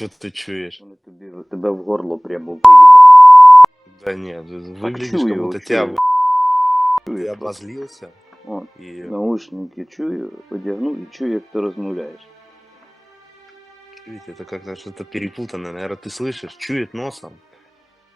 Что ты чуешь? Вони тобі тебе в горло прямо поїбать. Да нет, выглядишь, чую, как будто тебя чую. в- ты обозлился. От, И наушники чую, одягнув і чую, як ти розмовляєш. видите, это как-то что-то перепутано. Наверное, ты слышишь, чует носом.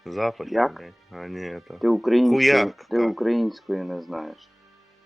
Запах. Як? блядь, А не это. Ти українською, Хуяк, ти так. української не знаєш.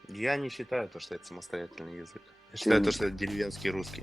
Я не считаю то, что это самостоятельный язык. Я считаю Ты- то, что это деревенский русский.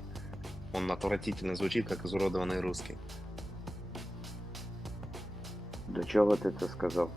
Он отвратительно звучит, как изуродованный русский. До чого ти це сказав?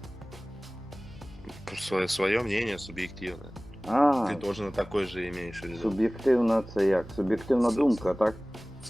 Свое, свое мнение субъективное. А, Ты должен такой же имеешь в виду. суб'єктивна це як? Суб'єктивна С- думка, так?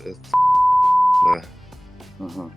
Э, Да. Ага.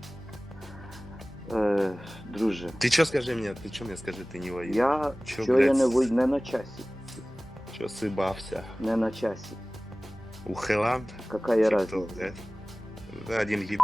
Е, друже, Ты что скажи мне? Ты что мне скажи, ты не воюешь? я Чо, що я блядь, не, с- вой- не на часі. Че сыбався? Не на часі. У Хеланд? Какая Чи хто, разниця? блядь? Да, один еб...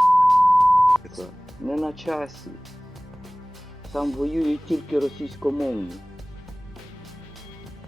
Не на часі. Там воюють тільки російськомовні.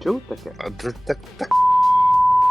Чув таке? А, да, так, так,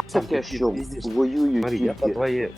сам Таке, ты що пиздишь. воюють Смотри, я по тільки. твоей...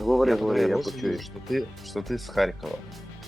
Говори, я по говори, твоей я росте почую. вижу, что ты, что ты с Харькова.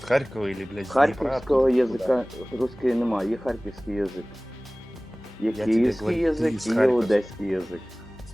С Харькова или, блядь, с Харківського Днепра, язика русської немає, є харківський язик. Є Я тебе київський говорю, ти язик з і є Харкова. одеський язик.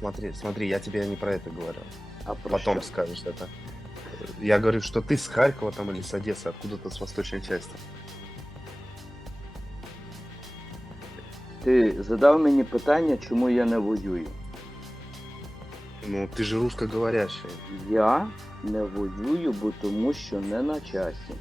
Смотри, смотри, я тебе не про это говорю. А про Потом що? скажешь это. Я говорю, что ты с Харькова там или с Одессы, откуда-то с восточной части. Ти задав мені питання, чому я не воюю. Ну, ты же русскоговорящий. Я не воюю, бо тому що не на часі.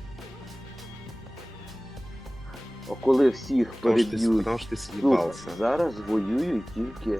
А коли всіх Потому что, ты, переб'ють, потому что ты ну, съебался. зараз воюють тільки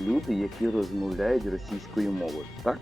люди, які розмовляють російською мовою, так?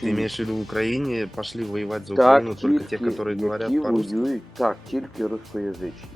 Чи Ты ні? имеешь в виду в Украине пошли воевать за так, Украину только тільки, те, которые говорят які по-русски? воюють, так, тільки русскоязичні.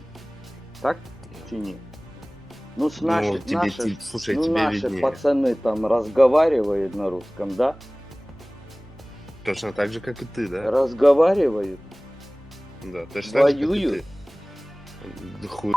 Так чи ні? Ну, с Ну, наши, тебе, наши, ти- слушай, ну, тебе наши виднее. пацаны там разговаривают на русском, да? Точно так же, как и ты, да? Разговаривают. Да, точно так же, как и Воюют. ты. Да хуй.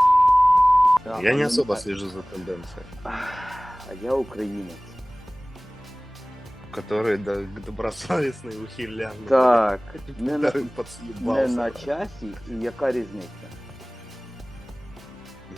Да, Я не они- особо слежу за тенденцией. А я українець. Которые да, добросовестные, ухилянные. Так, не на, Который не подсъебался. на часі і яка різниця?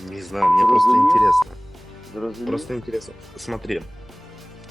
Не знаю, мне просто Разумею. интересно. Зрозумів? Просто интересно. Смотри.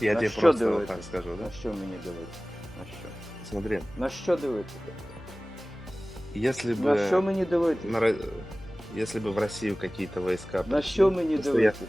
Я На тебе що просто вот дивитися? так скажу, да? На що мені дивитися? На що? Смотри, На що дивитися? если бы... На що мені дивитися? на Ро- Если бы в Россию какие-то войска... На пришли, що мені то, что я, дивитися?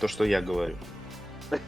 то, что я говорю.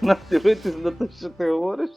На дивитись на те, що ти говориш?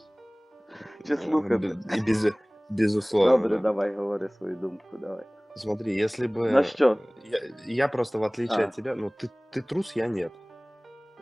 Чи слухати? Б- И без, безусловно. Добре, да. давай, говори свою думку, давай. Смотри, если бы... На что? Я, я просто, в отличие А. от тебя, ну, ты, ты трус, я нет.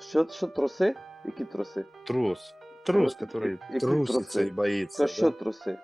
Що, що труси? Які труси? Трус. Трус, Ну, который и- и трусится трусы. и боится. Це да? що труси?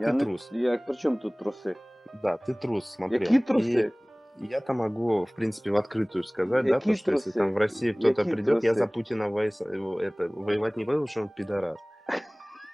Я Ты не... трус. Я... При чому тут труси? Да, ты трус, смотри. Які труси? И я-то могу, в принципе, в открытую сказать, да, Какие то, что если трусы? там в России кто-то Какие придет, я трусы? за Путина воис- его, это, воевать не буду, потому что он пидорас.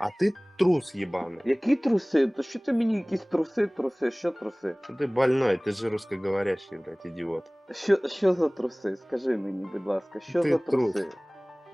А ты трус ебаный. Які труси? То що ти мені якісь труси, труси? Що труси? Ты больной, ты же русскоговорящий, блядь, идиот. Що, що за труси? Скажи мені, будь ласка, що Ти за трус. труси?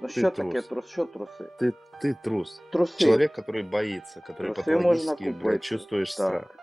Ну Ти що трус. таке трус? Що труси? Ты, ты трус. Труси. Человек, который боится, который Трусы можно патологически, купить. блядь, чувствуешь Так. страх.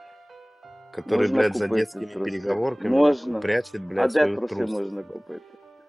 Который, Можно блядь, за купить детскими трусы. переговорками Можно. прячет, а блядь, де свою труси трусость, можна блядь. купити?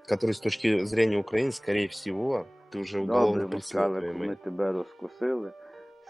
Который с точки зрения Украины, скорее всего, ты уже уголовно Добре, Москалику, преследуемый. ми тебе розкусили.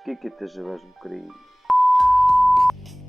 Скільки ти живеш в Україні?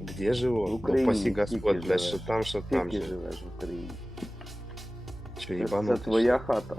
Где живу? В Ну, Украине упаси сколько Господь, блядь, живешь? что там, что там Скільки же. живеш в Україні? Че, Це, ебанутый, це твоя что хата.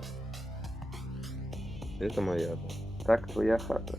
ли? Это моя, да. Так, твоя хата.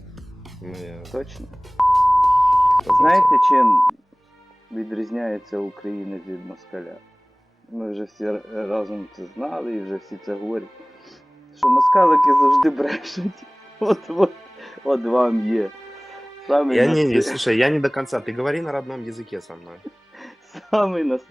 Моя. Точно. Знаєте, чим відрізняється українець від москаля? Ми вже всі р- разом це знали і вже всі це говорять. Що москалики завжди брешуть. От, от, от вам є. Самий, Я не, не, наси- слушай, я не до конца. Ты говори на родном языке со мной. самий нас...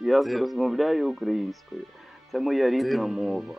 Я Ти- розмовляю українською. Це моя рідна Ти- мова.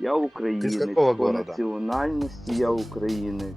Я українець. какого по города? національності я українець.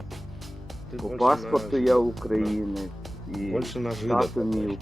Ты По больше паспорту на- я українець. И Больше на жида, штатами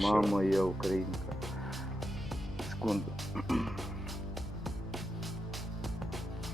мама я украинка. Секунду.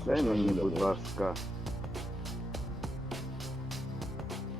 Дай мені, будь ласка.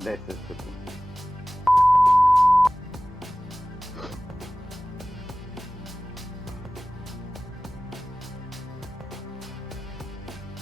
10 секунд.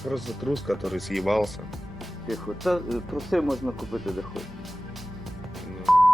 Просто трус, который съебался. Тихо. Та, е, труси можна купити де хочеш. Ну, немає.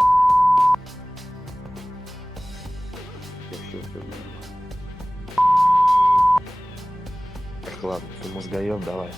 Ладно, ты мозгоёб, давай.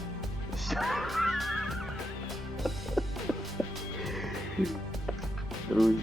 Друзі.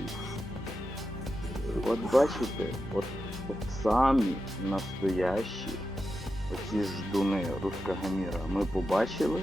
От бачите, от, от самі настоящі оці ждуни рускогаміра ми побачили,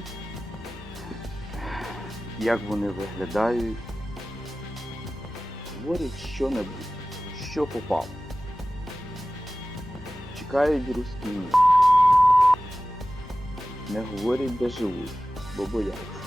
як вони виглядають. Говорять що-небудь, що попав. Чекають русський мір. Не говорять, де живуть, бо бояться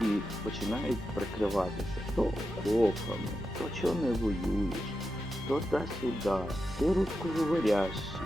і починають прикриватися то окопами, то чого не воюєш, то та сюди, ти русскоговорящий.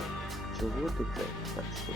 Чого ти це? Так що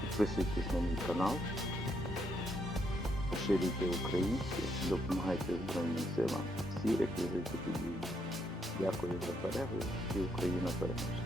підписуйтесь на мій канал, поширюйте українську, допомагайте Збройним силам. Всі реквізити підійдуть. Дякую за перегляд і Україна переможе.